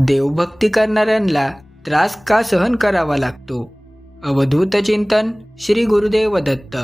देवभक्ती करणाऱ्यांना त्रास का सहन करावा लागतो? अवधूत चिंतन श्री गुरुदेव दत्त.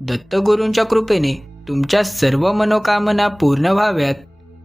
दत्तगुरूंच्या कृपेने तुमच्या सर्व मनोकामना पूर्ण व्हाव्यात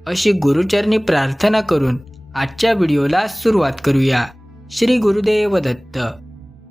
अशी गुरुचरणी प्रार्थना करून आजच्या व्हिडिओला सुरुवात करूया. श्री गुरुदेव दत्त.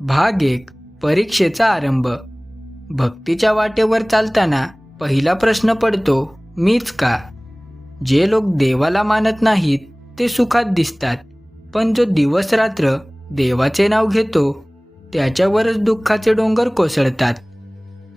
भाग एक परीक्षेचा आरंभ. भक्तीच्या वाटेवर चालताना पहिला प्रश्न पडतो मीच का? जे लोक देवाला मानत नाहीत ते सुखात दिसतात. पण जो दिवस रात्र देवाचे नाव घेतो त्याच्यावरच दुःखाचे डोंगर कोसळतात.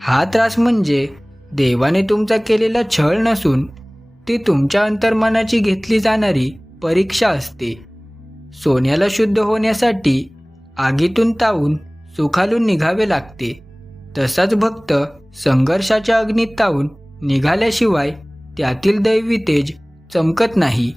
हा त्रास म्हणजे देवाने तुमचा केलेला छळ नसून ती तुमच्या अंतर्मनाची घेतली जाणारी परीक्षा असते. सोन्याला शुद्ध होण्यासाठी आगीतून तावून सुखालून निघावे लागते. तसाच भक्त संघर्षाच्या अग्नीत तावून निघाल्याशिवाय त्यातील दैवी तेज चमकत नाही.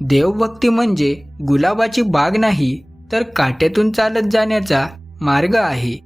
देवभक्ती म्हणजे गुलाबाची बाग नाही तर काट्यातून चालत जाण्याचा मार्ग आहे.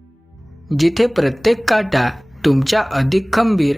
जिथे प्रत्येक काटा तुमच्या अधिक खंबीर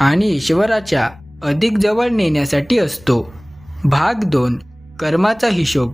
आणि ईश्वराच्या अधिक जवळ नेण्यासाठी असतो. भाग दोन कर्माचा हिशोब.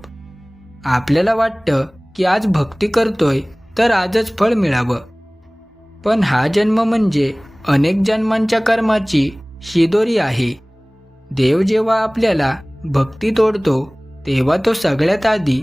आपल्याला वाटतं की आज भक्ती करतोय तर आजच फळ मिळावं. पण हा जन्म म्हणजे अनेक जन्मांच्या कर्माची शिदोरी आहे. देव जेव्हा आपल्याला भक्ती तोडतो तेव्हा तो सगळ्यात आधी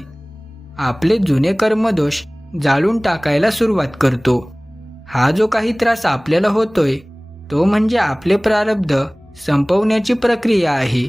आपले जुने कर्मदोष जाळून टाकायला सुरुवात करतो. हा जो काही त्रास आपल्याला होतोय तो म्हणजे आपले प्रारब्ध संपवण्याची प्रक्रिया आहे.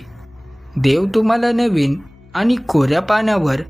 देव तुम्हाला नवीन आणि कोऱ्या पानावर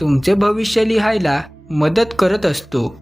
तुमचे भविष्य लिहायला मदत करत असतो.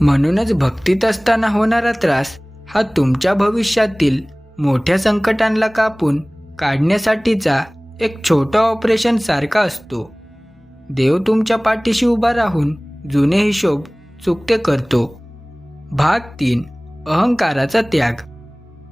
म्हणूनच भक्तीत असताना होणारा त्रास हा तुमच्या भविष्यातील मोठ्या संकटांना कापून काढण्यासाठीचा एक छोटा ऑपरेशन सारखा असतो. देव तुमच्या पाठीशी उभा राहून जुने हिशोब चुकते करतो. भाग तीन अहंकाराचा त्याग.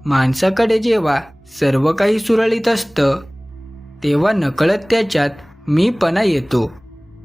माणसाकडे जेव्हा सर्व काही सुरळीत असतं तेव्हा नकळत त्याच्यात मीपणा येतो.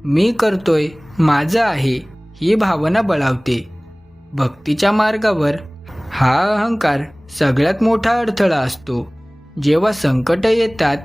मी करतोय माझं आहे ही भावना बळावते. भक्तीच्या मार्गावर हा अहंकार सगळ्यात मोठा अडथळा असतो. जेव्हा संकट येतात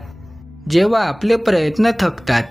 जेव्हा आपले प्रयत्न थकतात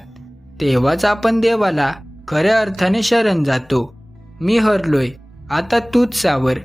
तेव्हाच आपण देवाला खऱ्या अर्थाने शरण जातो. मी हरलोय आता तूच सावर.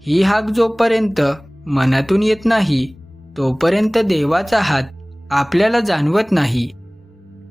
ही हाक जोपर्यंत मनातून येत नाही तोपर्यंत देवाचा हात आपल्याला जाणवत नाही.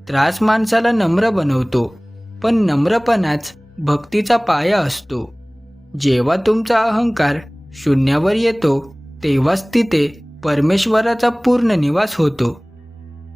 त्रास माणसाला नम्र बनवतो पण नम्रपणाच भक्तीचा पाया असतो. जेव्हा तुमचा अहंकार शून्यावर येतो तेव्हाच तिथे परमेश्वराचा पूर्ण निवास होतो.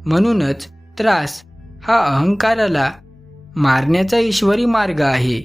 म्हणूनच त्रास हा अहंकाराला मारण्याचा ईश्वरी मार्ग आहे.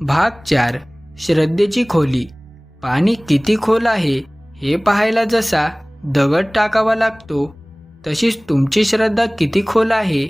भाग चार. श्रद्धेची खोली. पाणी किती खोल आहे हे पाहायला जसा दगड टाकावा लागतो तशीच तुमची श्रद्धा किती खोल आहे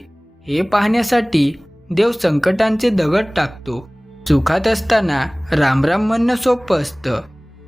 हे पाहण्यासाठी देव संकटांचे दगड टाकतो. सुखात असताना रामराम म्हणणं सोपं असतं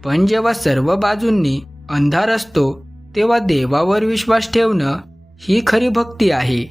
पण जेव्हा सर्व बाजूंनी अंधार असतो तेव्हा देवावर विश्वास ठेवणं ही खरी भक्ती आहे.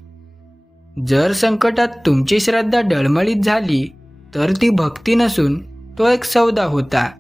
जर संकटात तुमची श्रद्धा डळमळीत झाली तर ती भक्ती नसून तो एक सौदा होता.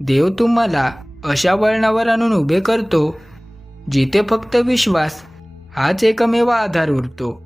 देव तुम्हाला अशा वळणावर आणून उभे करतो जिथे फक्त विश्वास हाच एकमेव आधार उरतो.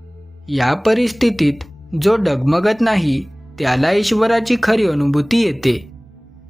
या परिस्थितीत जो डगमगत नाही त्याला ईश्वराची खरी अनुभूती येते.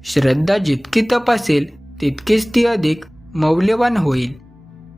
श्रद्धा जितकी तपासेल तितकीच ती अधिक मौल्यवान होईल.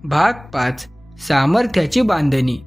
भाग पाच. सामर्थ्याची बांधणी.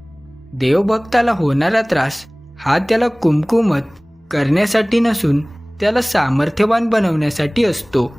देवभक्ताला होणारा त्रास हा त्याला कुमकुमत करण्यासाठी नसून त्याला सामर्थ्यवान बनवण्यासाठी असतो.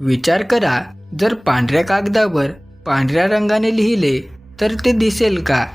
विचार करा जर पांढऱ्या कागदावर पांढऱ्या रंगाने लिहिले तर ते दिसेल का?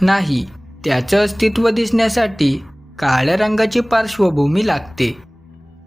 नाही त्याचं अस्तित्व दिसण्यासाठी काळ्या रंगाची पार्श्वभूमी लागते.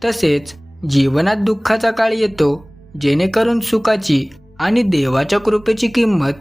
तसेच जीवनात दुःखाचा काळ येतो जेणेकरून सुखाची आणि देवाच्या कृपेची किंमत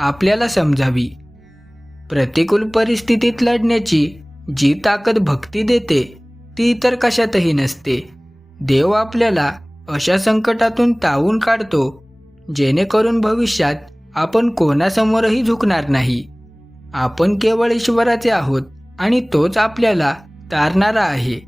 आपल्याला समजावी. प्रतिकूल परिस्थितीत लढण्याची जी ताकद भक्ती देते ती इतर कशातही नसते. देव आपल्याला अशा संकटातून तावून काढतो जेणेकरून भविष्यात आपण कोणासमोरही झुकणार नाही. आपण केवळ ईश्वराचे आहोत आणि तोच आपल्याला तारणारा आहे.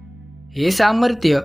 हे सामर्थ्य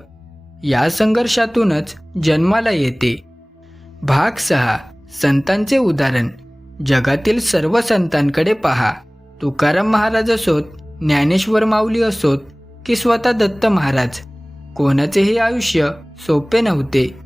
या संघर्षातूनच जन्माला येते. भाग सहा. संतांचे उदाहरण. जगातील सर्व संतांकडे पहा. तुकाराम महाराज असोत ज्ञानेश्वर माऊली असोत की स्वतः दत्त महाराज. कोणाचेही आयुष्य सोपे नव्हते.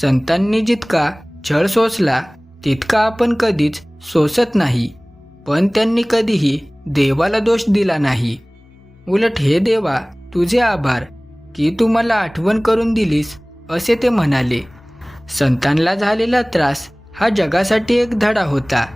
संतांनी जितका छळ सोसला तितका आपण कधीच सोसत नाही. पण त्यांनी कधीही देवाला दोष दिला नाही. उलट हे देवा तुझे आभार. की तू मला आठवण करून दिलीस? असे ते म्हणाले. संतांना झालेला त्रास हा जगासाठी एक धडा होता.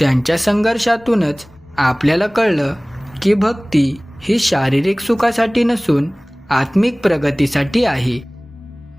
त्यांच्या संघर्षातूनच आपल्याला कळलं की भक्ती ही शारीरिक सुखासाठी नसून आत्मिक प्रगतीसाठी आहे.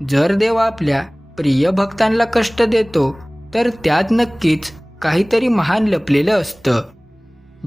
जर देव आपल्या प्रिय भक्तांना कष्ट देतो तर त्यात नक्कीच काहीतरी महान लपलेलं असतं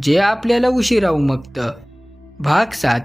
जे आपल्याला उशिरा उमगतं. भाग सात.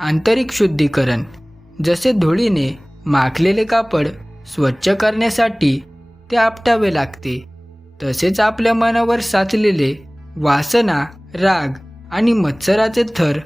आंतरिक शुद्धीकरण. जसे धुळीने माखलेले कापड स्वच्छ करण्यासाठी ते आपटावे लागते. तसेच आपल्या मनावर साचलेले वासना राग आणि मत्सराचे थर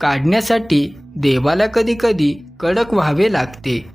काढण्यासाठी देवाला कधीकधी कडक व्हावे लागते.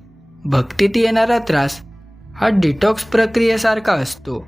भक्तीत येणारा त्रास हा डिटॉक्स प्रक्रियेसारखा असतो.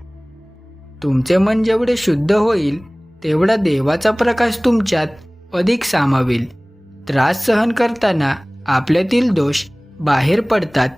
तुमचे मन जेवढे शुद्ध होईल तेवढा देवाचा प्रकाश तुमच्यात अधिक सामावेल. त्रास सहन करताना आपल्यातील दोष बाहेर पडतात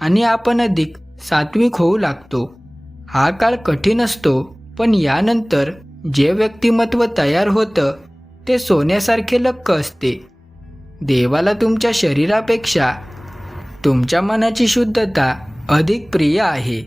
आणि आपण अधिक सात्विक होऊ लागतो. हा काळ कठीण असतो पण यानंतर जे व्यक्तिमत्व तयार होतं ते सोन्यासारखे लक्क असते. देवाला तुमच्या शरीरापेक्षा तुमच्या मनाची शुद्धता अधिक प्रिय आहे.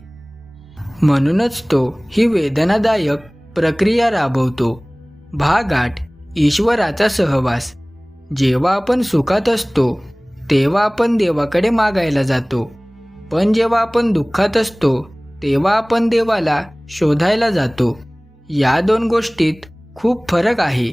म्हणूनच तो ही वेदनादायक प्रक्रिया राबवतो. भाग आठ ईश्वराचा सहवास. जेव्हा आपण सुखात असतो तेव्हा आपण देवाकडे मागायला जातो. पण जेव्हा आपण दुःखात असतो तेव्हा आपण देवाला शोधायला जातो. या दोन गोष्टीत खूप फरक आहे.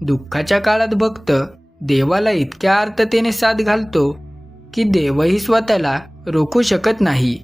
दुःखाच्या काळात भक्त देवाला इतक्या आर्ततेने साथ घालतो की देवही स्वतःला रोखू शकत नाही.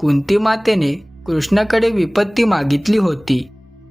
कुंती मातेने कृष्णाकडे विपत्ती मागितली होती.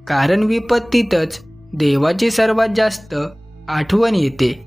कारण विपत्तीतच देवाची सर्वात जास्त आठवण येते.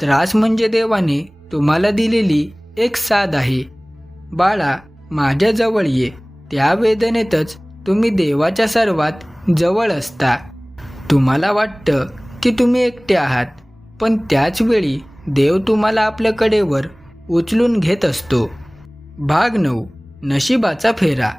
त्रास म्हणजे देवाने तुम्हाला दिलेली एक साध आहे. बाळा माझ्याजवळ ये. त्या वेदनेतच तुम्ही देवाच्या सर्वात जवळ असता. तुम्हाला वाटतं की तुम्ही एकटे आहात पण त्याचवेळी देव तुम्हाला आपल्या कडेवर उचलून घेत असतो. भाग नऊ. नशिबाचा फेरा.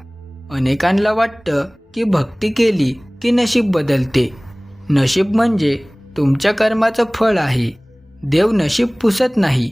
अनेकांना वाटतं की भक्ती केली की नशीब बदलते. नशीब म्हणजे तुमच्या कर्माचं फळ आहे. देव नशीब पुसत नाही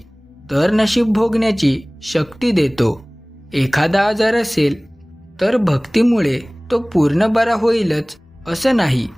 तर नशीब भोगण्याची शक्ती देतो. एखादा आजार असेल तर भक्तीमुळे तो पूर्ण बरा होईलच असं नाही.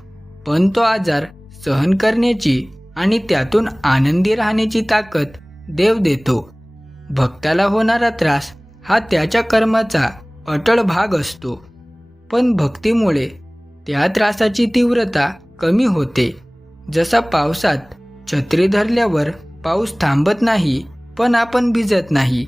पण तो आजार सहन करण्याची आणि त्यातून आनंदी राहण्याची ताकद देव देतो. भक्ताला होणारा त्रास हा त्याच्या कर्माचा अटळ भाग असतो. पण भक्तीमुळे त्या त्रासाची तीव्रता कमी होते. जसा पावसात छत्री धरल्यावर पाऊस थांबत नाही पण आपण भिजत नाही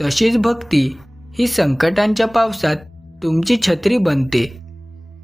तशीच भक्ती ही संकटांच्या पावसात तुमची छत्री बनते.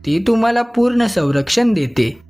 ती तुम्हाला पूर्ण संरक्षण देते.